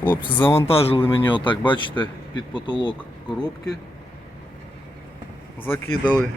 Хлопці завантажили мені отак, бачите, під потолок коробки. Закидали.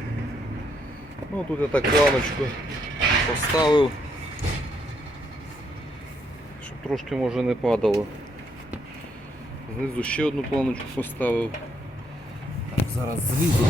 Ну тут я так планочку поставив, щоб трошки може не падало. Знизу ще одну планочку поставив. Так, зараз злізу.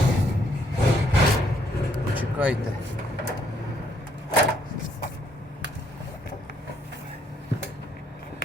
Почекайте.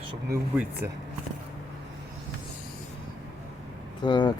Щоб не вбитися. Так.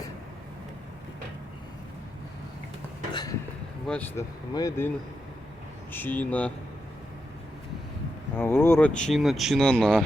Бачите, Made in. Аврора Чіна Чінана.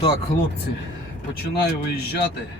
Так, хлопці, починаю виїжджати.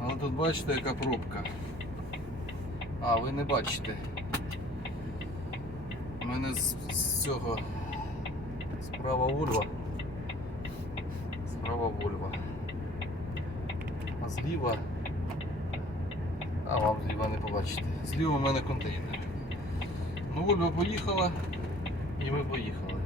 Але тут бачите, яка пробка. А, ви не бачите. У мене з, цього справа Вольва. Справа Вольва. А зліва. А вам зліва не побачите. Зліва у мене контейнер. Ну, Вольва поїхала і ми поїхали.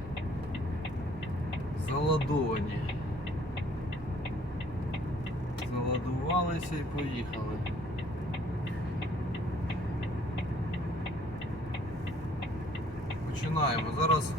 Заладовані. Заладувалися і поїхали. Починаємо. Зараз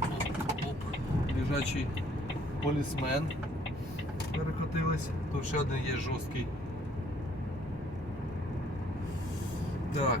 оп, оп, лежачий полісмен. Перекотились. Тут ще один є жорсткий. Так,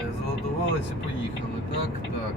е, заладувалися і поїхали. Так, так.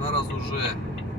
Зараз уже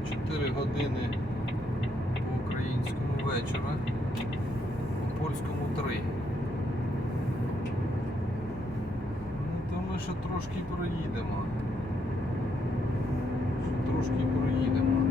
4 години по українському вечора, по польському 3. Ну, то ми ще трошки проїдемо. Ще трошки проїдемо.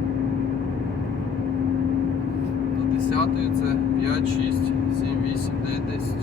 10 це 5, 6, 7, 8, 9, 10.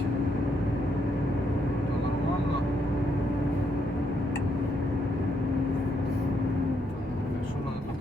То нормально. Так, що в мене тут?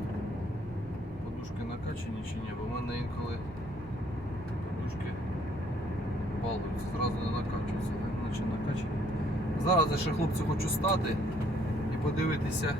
Подушки накачані чи ні? Бо в мене інколи подушки балуються, зразу не накачуються, наче накачані. Зараз я ще хлопці хочу стати і подивитися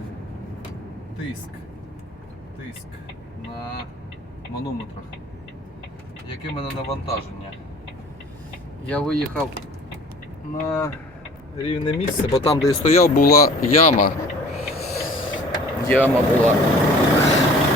тиск. Тиск на манометрах. Яке мене навантаження. Я виїхав на рівне місце, бо там, де я стояв, була яма. Яма була.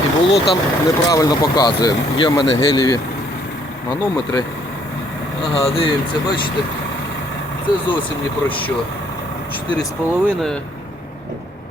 І було там неправильно показує. Є в мене геліві манометри. Ага, дивимося, бачите? Це зовсім ні про що. 4,5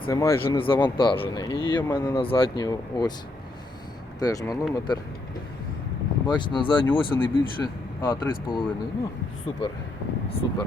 це майже не завантажений. І є в мене на задній ось теж манометр. Бачите, на задню ось вони більше. А, 3,5. Ну, супер. Супер.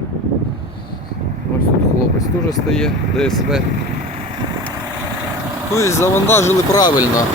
Ось тут хлопець теж стає, ДСВ. Тобто завантажили правильно.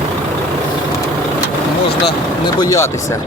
Можна не боятися,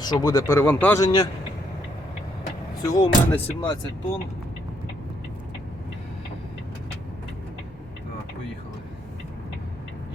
що буде перевантаження. Всього у мене 17 тонн. Так, поїхали.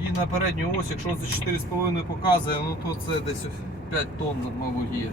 І на передню ось, якщо за 4,5 показує, ну то це десь 5 тонн, мабуть, є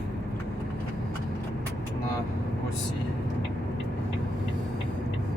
на осі.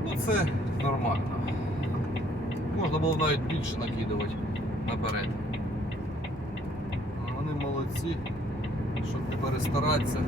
Ну це нормально. Можна було навіть більше накидувати наперед. Вони молодці, щоб перестаратися,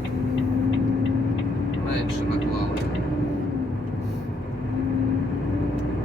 менше наклали.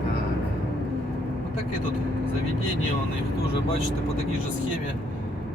Так. Отаке тут заведення у них теж, бачите, по такій же схемі,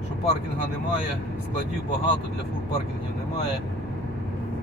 що паркінга немає, складів багато, для фур паркінгів немає.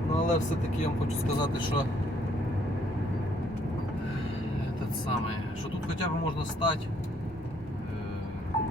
Ну але все-таки я вам хочу сказати, що этот самий, що тут хоча б можна стати.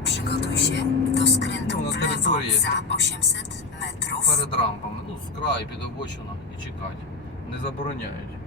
Przygotuj się do skrętu w lewo za 800 metrów. перед рампами, ну, з краю під обочинах і чекати. Не забороняють.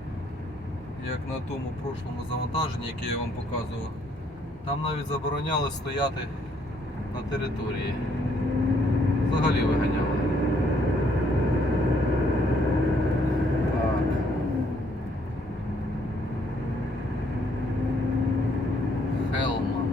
Як на тому прошлому завантаженні, яке я вам показував, там навіть забороняли стояти на території. Взагалі виганяли. Так. Hellman.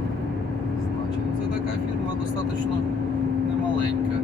Значить, це така фірма достатньо немаленька.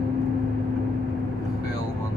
Hellman.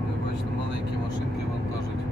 Вони, бачите, маленькі машинки вантажать.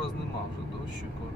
зараз нема.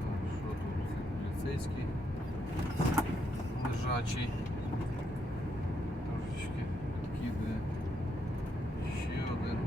Так, що тут? Поліцейський лежачий. Трошечки відкидає. Ще один.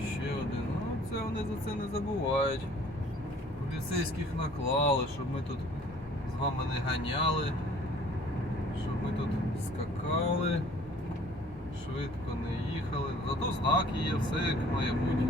Ще один. Ну, це вони за це не забувають. Поліцейських наклали, щоб ми тут з вами не ганяли, ми тут скакали, швидко не їхали. Зато знаки є, все як має бути.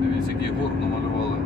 Дивіться, який горб намалювали.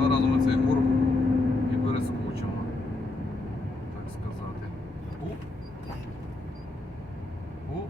Зараз ми цей горб і перескочимо, так сказати. Оп. Оп.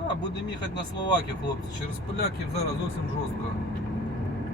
Так, будемо їхати на Словакію, хлопці. Через поляків зараз зовсім жорстко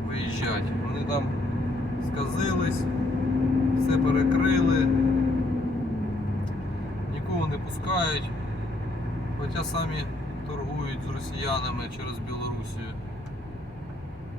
виїжджати. Вони там сказились, все перекрили, нікого не пускають, хоча самі торгують з росіянами через Білорусію.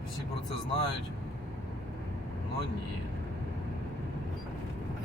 Всі про це знають. Ну ні.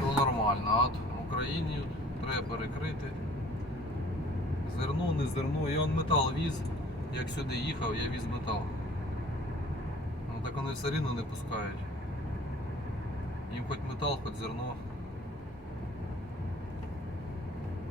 То нормально, а от в Україні треба перекрити. Зерно, не зерно. Я он метал віз, як сюди їхав, я віз метал. Ну так вони все рівно не пускають. Хоч метал, хоч зерно.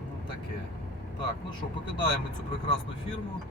Ну таке. Так, ну що, покидаємо цю прекрасну фірму.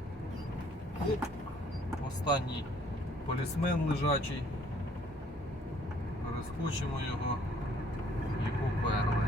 Останній полісмен лежачий. Перескочимо його і поперли.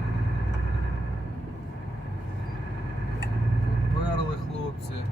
Поперли хлопці.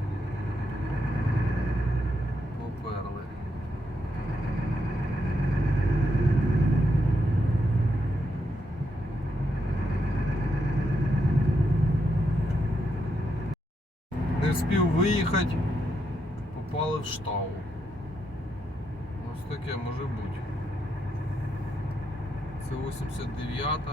89,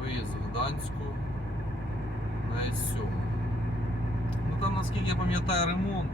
виїзд в Гданську на С7. Ну Там, наскільки я пам'ятаю, ремонт.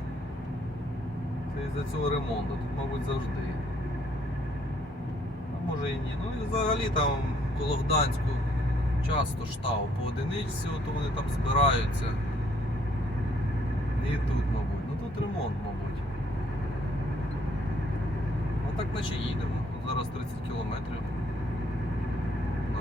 Це із-за цього ремонту, тут, мабуть, завжди. А може і ні. Ну і взагалі там коло Гданську часто штав по одиничці, то вони там збираються. І тут, мабуть. Ну тут ремонт, мабуть. А так наче їдемо. Зараз 30 кілометрів.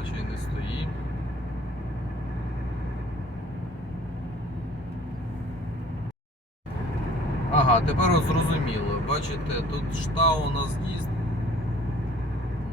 Наче не стоїмо. Ага, тепер зрозуміло. Бачите, тут штау на з'їзд.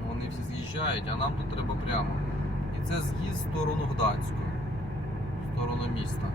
Вони всі з'їжджають, а нам тут треба прямо. І це з'їзд в сторону Гданську, в сторону міста.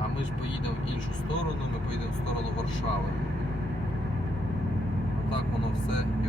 А ми ж поїдемо в іншу сторону, ми поїдемо в сторону Варшави. Отак воно все і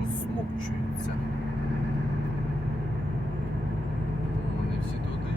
розсмокчується. Вони всі туди,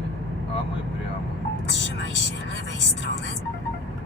а ми прямо. Trzymaj się lewej strony.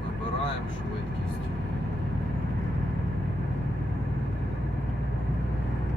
Набираємо швидкість.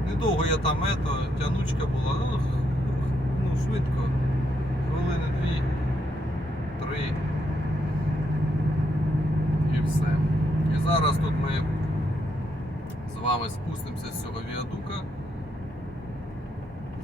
Недовго я там ето, тянучка була, ну, ну швидко. Хвилини дві, три. І все. І зараз тут ми з вами спустимося з цього віадука.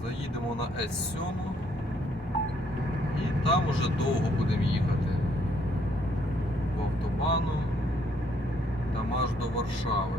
Заїдемо на С7 і там уже довго будемо їхати по автобану там аж до Варшави.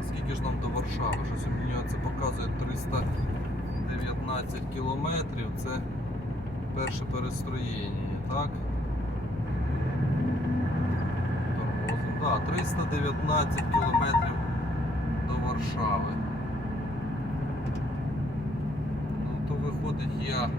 А скільки ж нам до Варшави? Щось у мене це показує 319 кілометрів. Це перше перестроєння, так? Тормозимо. Так, 319 кілометрів до Варшави. Ну то виходить я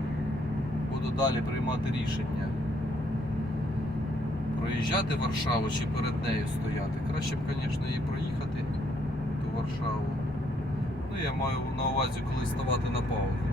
буду далі приймати рішення проїжджати Варшаву чи перед нею стояти. Краще б, звісно, її проїхати ту Варшаву. Ну, я маю на увазі, коли ставати на паузу.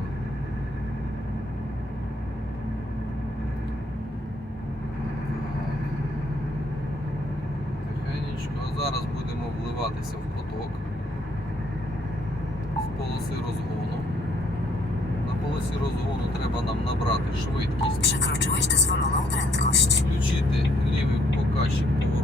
треба нам набрати швидкість. Przekroczyłeś dozwoloną prędkość. Включити лівий показчик повороту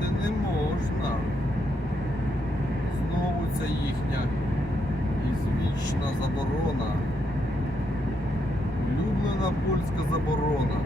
обганяти не можна. Знову ця їхня ізвічна заборона. Улюблена польська заборона,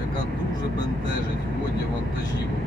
яка дуже бентежить в воді вантажівок.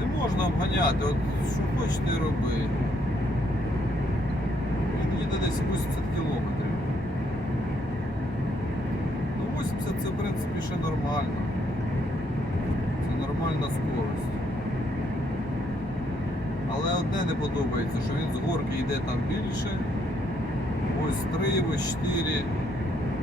Не можна обганяти, от що хочеш ти роби. Він їде десь 80 кілометрів. Ну 80 це в принципі ще нормально. Нормальна скорость. Але одне не подобається, що він з горки йде там більше. Ось 3, ось 4.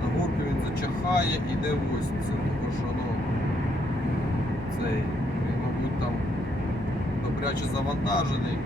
На горку він зачахає, йде 80. Тому що ну, цей, він, мабуть, там добряче завантажений.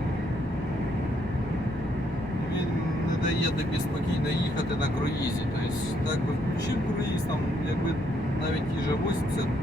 Він не дає тобі спокійно їхати на круїзі. Тобто, так би включив круїз, там, якби навіть ті же 80, він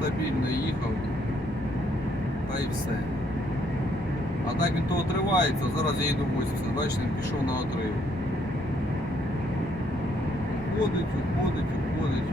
стабільно їхав. Та й все. А так він то отривається, зараз я йду 80, бачите, він пішов на отрив. Уходить, уходить, уходить.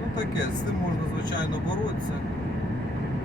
Ну таке, з цим можна звичайно боротися,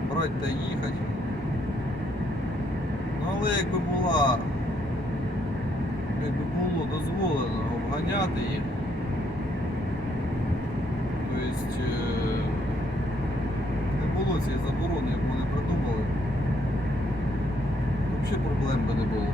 брати та їхати. Ну але якби була, якби було дозволено обганяти їх, тобто е, не було цієї заборони, як вони придумали, взагалі проблем би не було.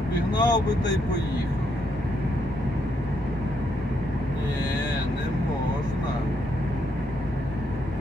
Обігнав би та й поїхав. Ні, не можна.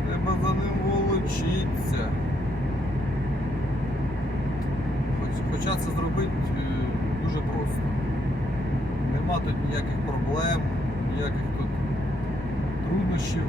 Треба за ним волочитися. Хоча це зробити е, дуже просто. Нема тут ніяких проблем, ніяких тут труднощів.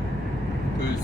Тобто,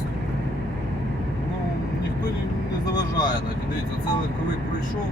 ну, ніхто не, заважає навіть. Дивіться, це легковик пройшов,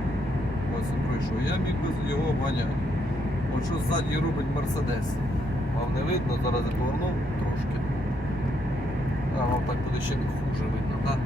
ось пройшов, я міг би його обганяти. От що ззаді робить Мерседес. Вам не видно, зараз я повернув трошки. А вам так буде ще хуже видно, так?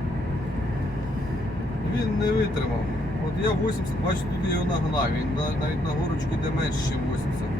Він не витримав. От я 80, бачу, тут я його нагнав. Він навіть на горочку йде менше, ніж 80.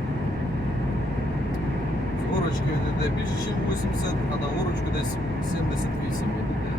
З горочки він йде більше, ніж 80, а на горочку десь 78 він йде.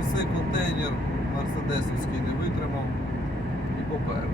Ось цей контейнер мерседесовський не витримав і попер.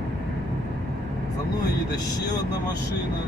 За мною їде ще одна машина,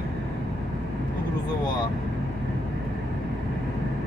ну, грузова.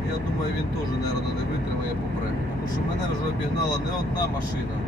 Я думаю, він теж, мабуть, не витримає попре. Тому що мене вже обігнала не одна машина.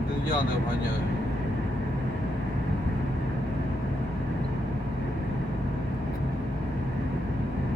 Один я не обганяю.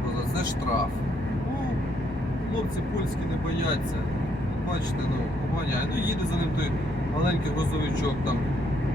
Бо за це штраф. Ну, хлопці польські не бояться. Бачите, ну, обганяє. Ну їде за ним той маленький грузовичок там.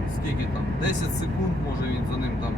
Скільки там? 10 секунд може він за ним там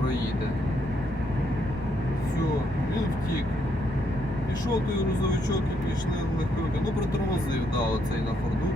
проїде. Все, він втік. Пішов той грузовичок і пішли легковики. Ну притормозив, да, оцей на форду.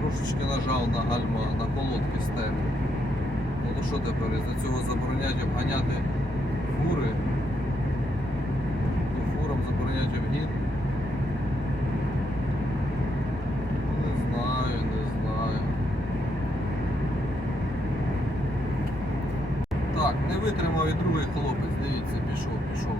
Трошечки нажав на гальма, на колодки степ. Ну то що тепер, із-за цього заборонять обганяти фури. Ну, фурам заборонять обгін. Ну, Не знаю, не знаю. Так, не витримав і другий хлопець, дивіться, пішов, пішов.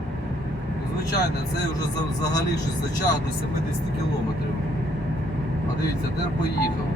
Звичайно, це вже взагалі щось зачаг до 70 кілометрів. А дивіться, тепер поїхав.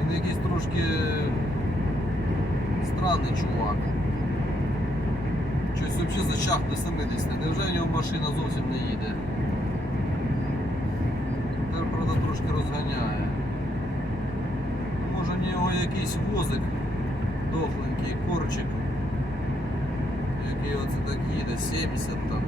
Він якийсь трошки странний чувак. Щось взагалі зачаг до 70. Невже в нього машина зовсім не їде? Тепер, правда, трошки розганяє. Може в нього якийсь возик дохленький, корчик. Який оце так їде, 70 там.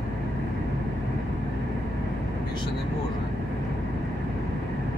Більше не може.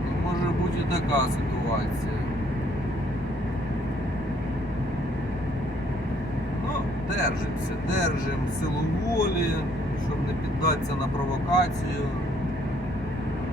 Ну, може бути і така ситуація. Ну, держимося, держимо силу волі, щоб не піддатися на провокацію,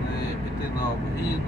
не піти на обгін.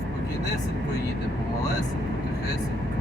спокійнесенько їдемо, помалесенько, тихесенько.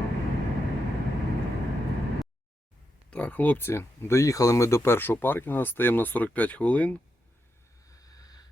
Так, хлопці, доїхали ми до першого паркінгу, стаємо на 45 хвилин.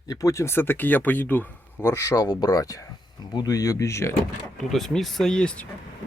І потім все-таки я поїду Варшаву брати. Буду її об'їжджати. Тут ось місце є,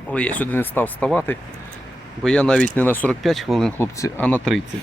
але я сюди не став ставати, бо я навіть не на 45 хвилин, хлопці, а на 30.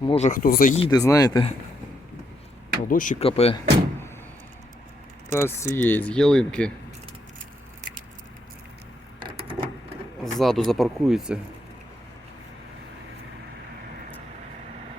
Може хто заїде, знаєте. А Дощик капає. Та з цієї, з ялинки. Ззаду запаркується.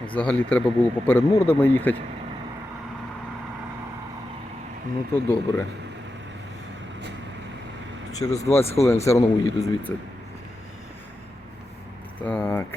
Взагалі треба було поперед мордами їхати. Ну то добре. Через 20 хвилин все одно уїду звідси. Так.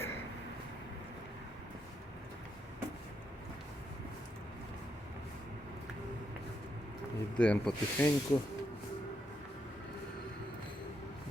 Йдемо потихеньку.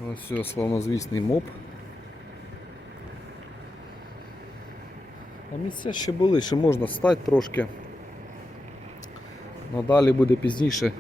Ось славнозвісний моп. А місця ще були, ще можна стати трошки. Ну далі буде пізніше,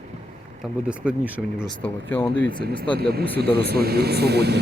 там буде складніше мені вже ставати. А вон дивіться, міста для бусів навіть свободні.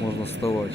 Можна ставати.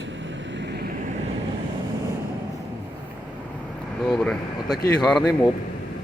Добре, отакий гарний моп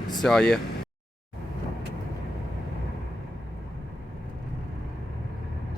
сяє.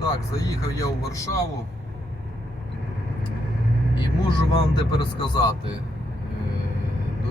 Так, заїхав я у Варшаву. І можу вам тепер сказати,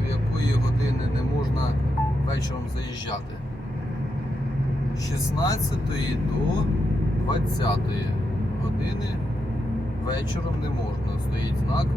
якої години не можна вечором заїжджати. З 16 до 20 години вечором не можна, стоїть знак.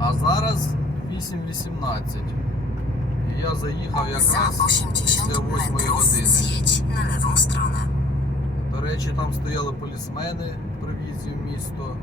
А зараз 8.18. І я заїхав якраз 80 після 8 metrów години. До речі, там стояли полісмени при в'їзді в місто.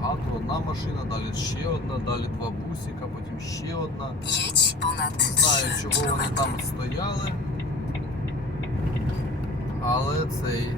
Багато одна машина, далі ще одна, далі два бусика, потім ще одна. Не знаю, чого вони там стояли. Але цей.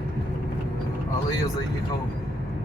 Але я заїхав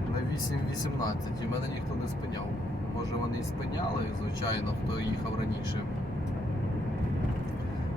на 8.18 і мене ніхто не спиняв. Може вони і спиняли, звичайно, хто їхав раніше.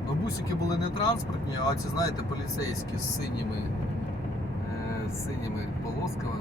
Ну, бусики були не транспортні, а ці, знаєте, поліцейські з синіми, е, з синіми полосками.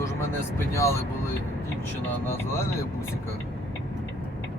Тож мене спиняли, були дівчина на зелених бусиках.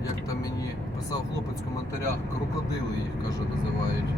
Як там мені писав хлопець в коментарях, крокодили їх, каже, називають.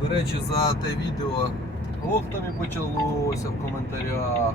До речі, за те відео ох там і почалося в коментарях.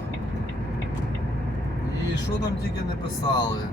І що там тільки не писали.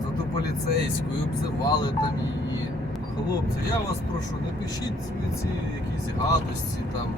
За ту поліцейську і обзивали там її. Хлопці, я вас прошу, не пишіть ці якісь гадості там.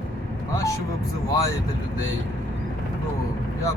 Нащо ви обзиваєте людей? Ну, я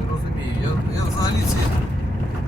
не розумію. Я, я взагалі ці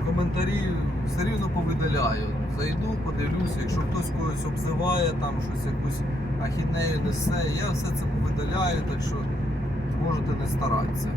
коментарі все рівно повидаляю. Зайду, подивлюся, якщо хтось когось обзиває, там щось якусь ахінею несе, я все це повидаляю, так що можете не старатися.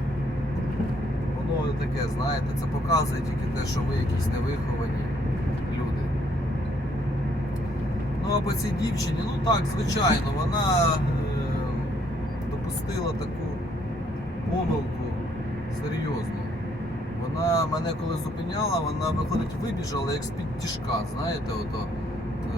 Воно таке, знаєте, це показує тільки те, що ви якісь невиховані люди. Ну а по цій дівчині, ну так, звичайно, вона допустила таку помилку серйозну. Вона мене коли зупиняла, вона виходить вибіжала як з-під тяжка, знаєте, ото.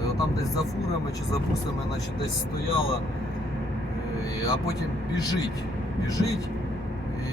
Е, Там десь за фурами чи за бусами, наче десь стояла, е, а потім біжить, біжить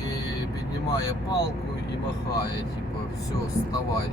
і піднімає палку і махає, типу, все, вставай.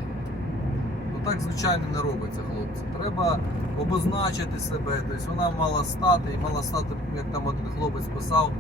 Так звичайно не робиться, хлопці. Треба обозначити себе. Тобто вона мала стати і мала стати, як там один хлопець писав,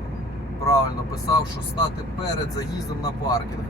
правильно писав, що стати перед заїздом на паркінг.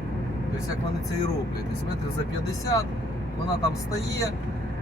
Тобто як вони це і роблять. Тобто метрів за 50 вона там стає,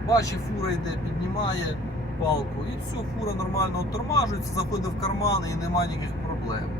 бачить, фура йде, піднімає палку і все, фура нормально оттормажується, заходить в карман і немає ніяких проблем.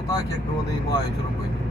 Отак, якби вони і мають робити.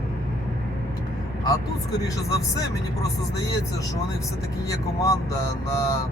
А тут, скоріше за все, мені просто здається, що них все-таки є команда на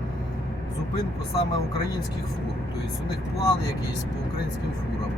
зупинку саме українських фур. Тобто у них план якийсь по українським фурам.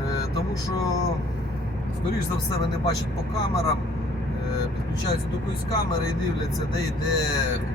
Е, тому що, скоріш за все, вони бачать по камерам, е, підключаються до якоїсь камери і дивляться, де йде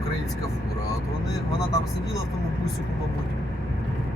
українська фура. От вони, вона там сиділа в тому бусику, мабуть,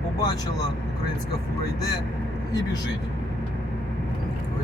побачила, українська фура йде і біжить.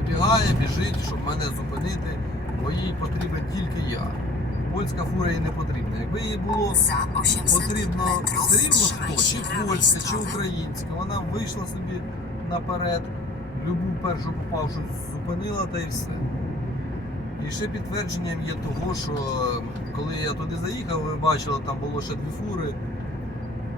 Вибігає, біжить, щоб мене зупинити, бо їй потрібен тільки я. польська фура їй не потрібна. Якби їй було потрібно все рівно хто, чи польська, чи українська, вона вийшла собі наперед, любу першу попавшу зупинила та й все. І ще підтвердженням є того, що коли я туди заїхав, ви бачили, там було ще дві фури,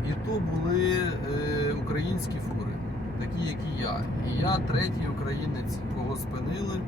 і то були е, українські фури, такі, як і я. І я третій українець, кого спинили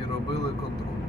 і робили контроль.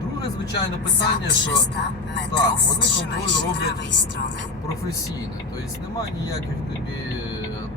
Друге, звичайно, питання, що 300 Tak, metrów one wstrzymaj kontrol się robią- prawej strony. професійне. Тобто немає ніяких тобі е,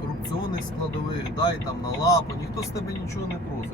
корупційних складових, дай там на лапу, ніхто з тебе нічого не просить.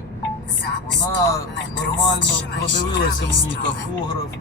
Вона нормально продивилася мені strony. тахограф.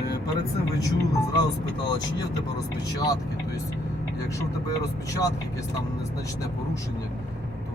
Е, Перед цим ви чули, зразу спитала, чи є в тебе розпечатки. Тобто, якщо в тебе є розпечатки, якесь там незначне порушення,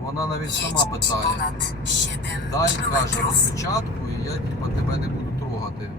вона навіть сама питає. ponad 7 Дай каже розпечатку, і я типа тебе не буду трогати.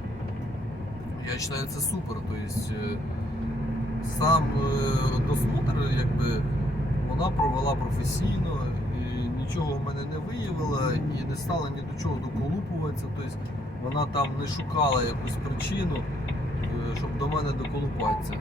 Я вважаю це супер. Тобто сам е, досмотр, якби вона провела професійно, і нічого в мене не виявила і не стала ні до чого доколупуватися. Тобто вона там не шукала якусь причину, е, щоб до мене доколупатися.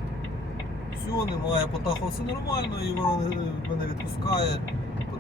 Все, немає потаху, все нормально, і вона не- мене відпускає.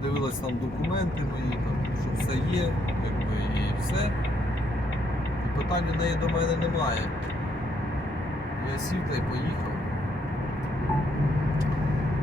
Подивилась там документи мої, там, що все є, якби, і все. І питань у неї до мене немає. Я сів та й поїхав.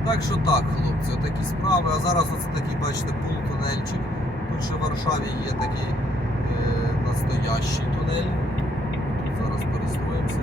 Так що так, хлопці, отакі справи. А зараз оце такий, бачите, полутунельчик. Тут ще в Варшаві є такий е, настоящий тунель. Тут зараз перестроїмося.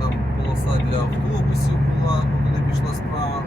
Там полоса для автобусів була, туди пішла справа.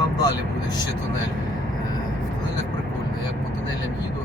Там далі буде ще тунель. Е, В тунелях прикольно. Як по тунелям їду,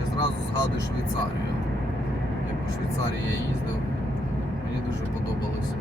я зразу згадую Швейцарію. Як по Швейцарії я їздив, мені дуже подобалось.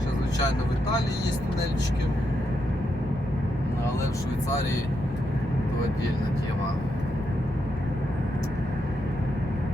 Ще, звичайно, в Італії є тунельчики, але в Швейцарії то віддільна тема.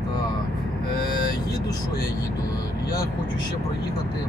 Так. Е, їду, що я їду? Я хочу ще проїхати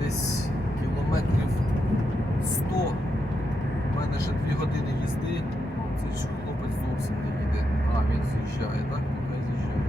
десь кілометрів 100. Мене ще 2 години їзди. Цей ж хлопець зовсім не їде. А, він з'їжджає, так? Нехай з'їжджає.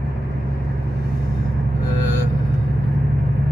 Е,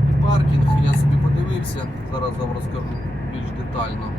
і паркінг я собі подивився, зараз вам розкажу більш детально.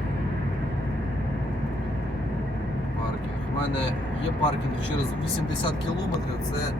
Паркінг. У мене є паркінг через 80 кілометрів, це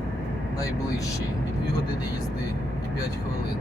найближчий. І 2 години їзди, і 5 хвилин.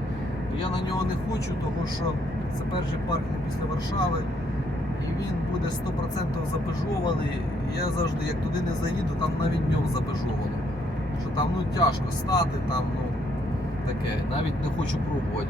Я на нього не хочу, тому що це перший паркінг після Варшави. Він буде 100% запежований. Я завжди, як туди не заїду, там навіть днем запежовано. Що там ну тяжко стати, там ну таке. Навіть не хочу пробувати.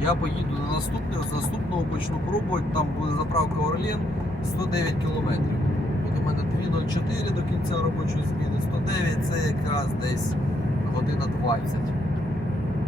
Я поїду на наступне, з наступного почну пробувати, там буде заправка Орлен 109 кілометрів. От у мене 2.04 до кінця робочої зміни. 109 це якраз десь година 20.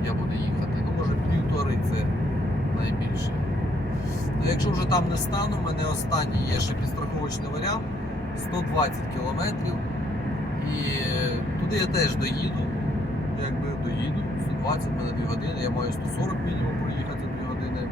Я буду їхати. Ну може півтори це найбільше. Ну, якщо вже там не стану, в мене останній є ще підстраховочний варіант 120 кілометрів. І туди я теж доїду. Якби доїду, 120, в мене 2 години, я маю 140 мінімум проїхати 2 години.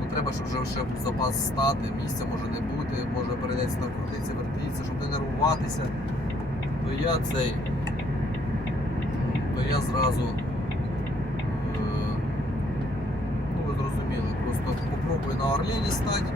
Ну треба, щоб вже ще запас стати, місця може не бути, може перейдеться там крутиться, вертиться, щоб не нервуватися. То я цей. То я зразу. е, Ну, ви зрозуміли, попробую на Орлені стати.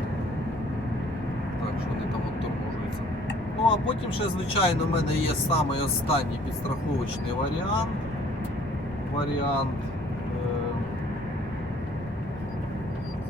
Так, що вони там отторможуються. Ну, а потім ще, звичайно, в мене є самий останній підстраховочний варіант. Варіант. Е...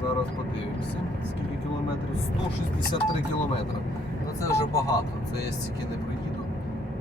Зараз подивимося. Скільки кілометрів? 163 кілометри. Ну це вже багато. Це я стільки не проїду.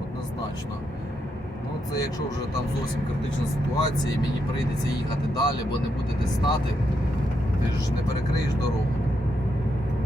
Однозначно. Ну це якщо вже там зовсім критична ситуація і мені прийдеться їхати далі, бо не буде де стати, ти ж не перекриєш дорогу,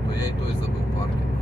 то я й той забив паркінг.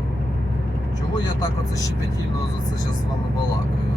Чого я так оце щепетільно за це зараз з вами балакаю?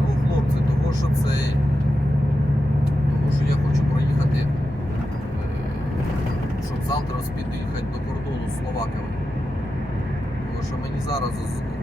Ну, хлопці, того що цей. Тому що я хочу проїхати, е, щоб завтра спіти їхати до кордону з Словаками. Тому що мені зараз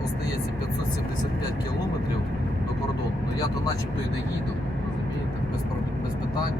остається 575 кілометрів до кордону. Ну я то начебто і не їду, розумієте, без, без питань.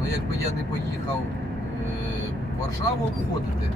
Ну якби я не поїхав Варшаву обходити,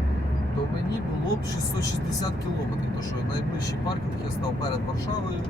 то мені було б 660 кілометрів. Тому що найближчий паркінг я став перед Варшавою.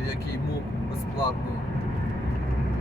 Е, який мог безплатно.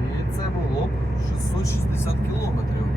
І це було б 660 кілометрів.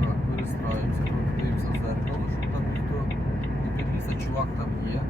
Так, перестраюємося, дивимося зеркало, щоб там ніхто не підвіз, чувак там є.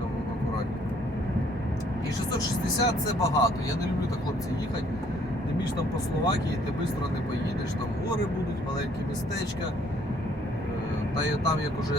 Тому акуратненько. І 660 це багато. Я не люблю так хлопці їхати. Більше там по Словакії ти швидко не поїдеш, там гори будуть, маленькі містечка. Е, Та й там як уже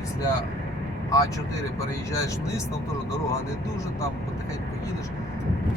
після А4 переїжджаєш вниз, там теж дорога не дуже, там потихеньку їдеш,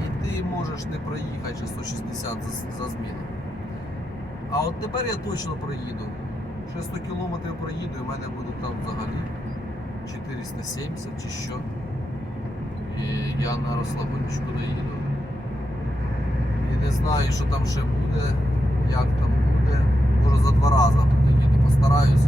і ти можеш не проїхати 660 за, за зміну. А от тепер я точно проїду. Ще 100 кілометрів проїду, і в мене буде там взагалі 470 чи що. І я на розслабончику доїду. Не знаю, що там ще буде, як там буде. Може за два рази їду, Постараюсь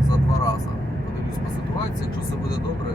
за два рази. Подивлюсь по ситуації, якщо все буде добре,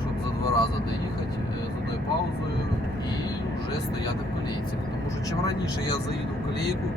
щоб за два рази доїхати е, з одною паузою і вже стояти в колійці. Тому що чим раніше я заїду в колійку,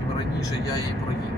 тим раніше я її проїду.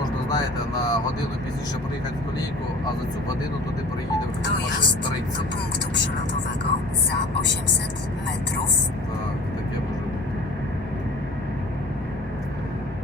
Можна, знаєте, на годину пізніше приїхати в колійку, а за цю годину туди приїде машин Dojazd 30. do punktu przelotowego za 800 metrów. Так, таке може бути.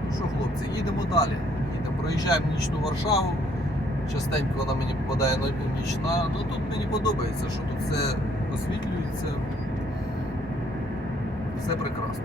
Ну що, хлопці, їдемо далі. Їдемо, проїжджаємо нічну Варшаву. Частенько вона мені попадає на нічна. Ну тут мені подобається, що тут все освітлюється. Все прекрасно.